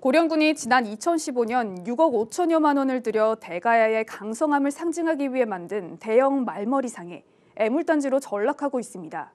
고령군이 지난 2015년 6억 5천여만 원을 들여 대가야의 강성함을 상징하기 위해 만든 대형 말머리상이 애물단지로 전락하고 있습니다.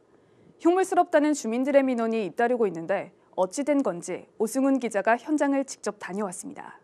흉물스럽다는 주민들의 민원이 잇따르고 있는데 어찌된 건지 오승훈 기자가 현장을 직접 다녀왔습니다.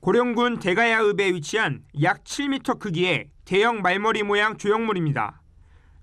고령군 대가야읍에 위치한 약 7m 크기의 대형 말머리 모양 조형물입니다.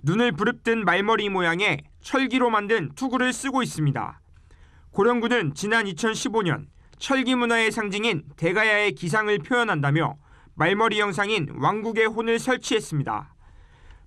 눈을 부릅뜬 말머리 모양의 철기로 만든 투구를 쓰고 있습니다. 고령군은 지난 2015년 철기 문화의 상징인 대가야의 기상을 표현한다며 말머리 형상인 왕국의 혼을 설치했습니다.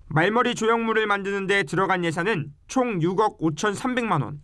말머리 조형물을 만드는 데 들어간 예산은 총 6억 5,300만 원.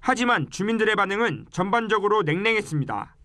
하지만 주민들의 반응은 전반적으로 냉랭했습니다.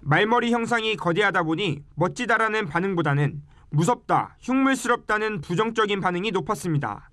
말머리 형상이 거대하다 보니 멋지다라는 반응보다는 무섭다, 흉물스럽다는 부정적인 반응이 높았습니다.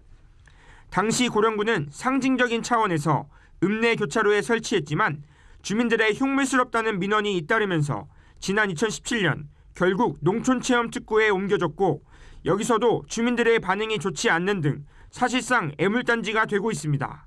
당시 고령군은 상징적인 차원에서 읍내 교차로에 설치했지만 주민들의 흉물스럽다는 민원이 잇따르면서 지난 2017년 결국 농촌체험 특구에 옮겨졌고 여기서도 주민들의 반응이 좋지 않는 등 사실상 애물단지가 되고 있습니다.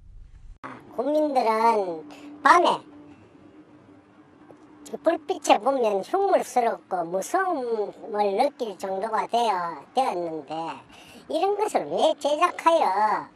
국민들은 밤에 그 불빛에 보면 흉물스럽고 무서움을 느낄 정도가 되어, 되었는데 이런 것을 왜 제작하여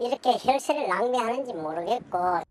이렇게 혈세를 낭비하는지 모르겠고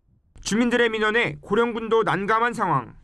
주민들의 민원에 고령군도 난감한 상황.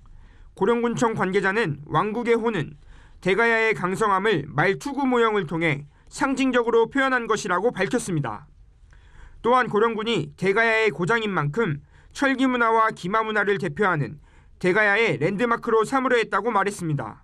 고령군청 관계자는 왕국의 호는 대가야의 강성함을 말투구 모형을 통해 상징적으로 표현한 것이라고 밝혔습니다. 또한 고령군이 대가야의 고장인 만큼 철기 문화와 기마 문화를 대표하는 대가야의 랜드마크로 삼으려 했다고 말했습니다.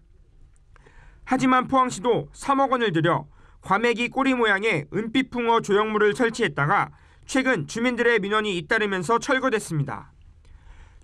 하지만 포항시도 3억 원을 들여 과메기 꼬리 모양의 은빛붕어 조형물을 설치했다가 최근 주민들의 민원이 잇따르면서 철거됐습니다.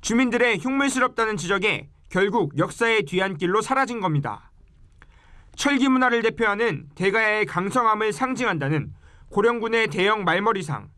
주민들의 흉물스럽다는 지적에 결국 역사의 뒤안길로 사라진 겁니다. 철기 문화를 대표하는 대가야의 강성함을 상징한다는 고령군의 대형 말머리상,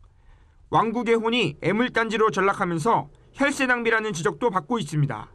왕국의 혼이 애물단지로 전락하면서 혈세 낭비라는 지적도 받고 있습니다.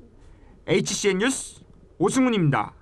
HCN 뉴스 오승훈입니다.